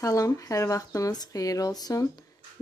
Salam, hər vaxtınız xeyir olsun.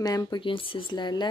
Mən bu gün sizlərlə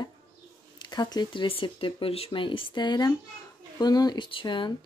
kotlet resepti bölüşmək istəyirəm. Bunun üçün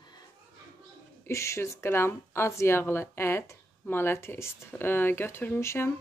300 qram az yağlı ət, mal əti e, götürmüşəm.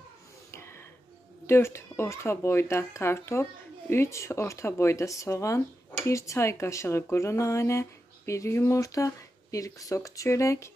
4 orta boyda kartof, 3 orta boyda soğan, 1 çay qaşığı quru nanə, 1 yumurta, 1 qusok çörək,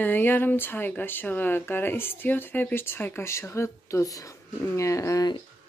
yarım çay qaşığı qara istiyot və bir çay qaşığı duz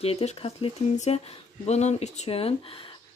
gedir kotletimizə. Bunun üçün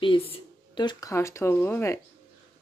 biz 4 kartofu və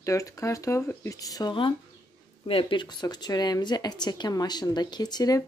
4 kartof, 3 soğan və bir qusok çörəyimizi ət çəkən maşında keçirib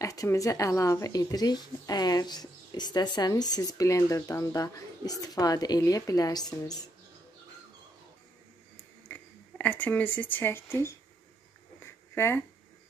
ətimizi əlavə edirik. Əgər istəsəniz siz blenderdan da istifadə eləyə bilərsiniz. Ətimizi çəkdik və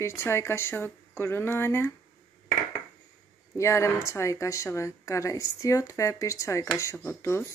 bir çay qaşığı quru nanə, yarım çay qaşığı qara istiyot və bir çay qaşığı duz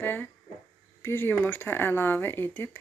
və bir yumurta əlavə edib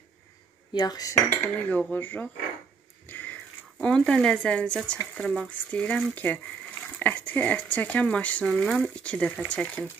yaxşı bunu yoğururuq. Onu da nəzərinizə çatdırmaq istəyirəm ki, əti ət çəkən maşınından 2 dəfə çəkin.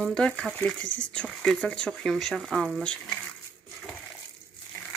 Onda kotletiniz çox gözəl, çox yumşaq alınır.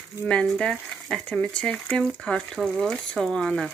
Mən də ətimi çəkdim, kartofu, soğanı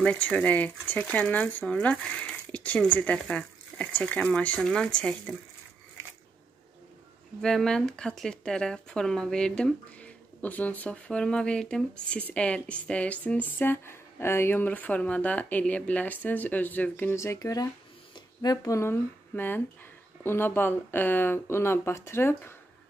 və çörəyi çəkəndən sonra ikinci dəfə ət çəkən maşından çəkdim. Və mən kotletlərə forma verdim. Uzun sof forma verdim. Siz əgər istəyirsinizsə, e, yumru formada eləyə bilərsiniz öz zövqünüzə görə. Və bunu mən una bal ə, e, una batırıb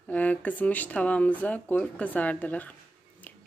qızmış tavamıza qoyub qızardırıq.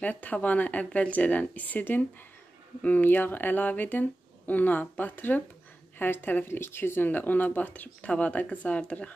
Və tavanı əvvəlcədən isidin, yağ əlavə edin, una batırıb, hər tərəfli iki yüzünü də una batırıb tavada qızardırıq.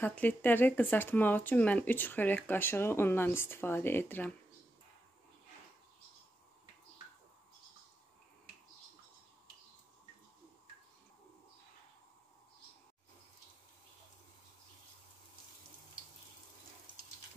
Kotletləri qızartmaq üçün mən 3 xörək qaşığı undan istifadə edirəm.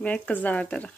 Ve kızardırıq.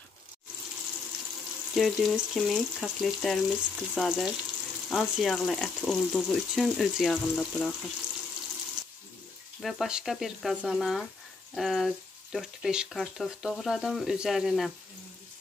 Gördüğünüz kimi kotletlerimiz kızarır. Az yağlı et olduğu için öz yağında bırakır. Ve başka bir qazana 4-5 e, kartof doğradım. Üzerine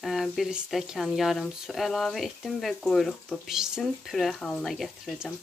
e, bir stəkan yarım su əlavə etdim və qoyuruq bu pişsin. Püre halına gətirəcəm.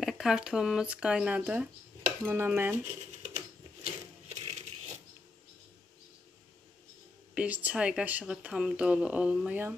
Və kartofumuz qaynadı. Buna mən bir çay kaşığı tam dolu olmayan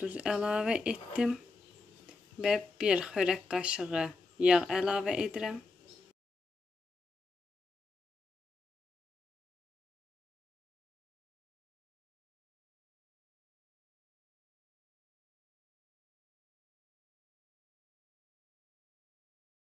duz əlavə etdim və bir xörək qaşığı yağ əlavə edirəm.